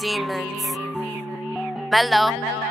demons. Mellow.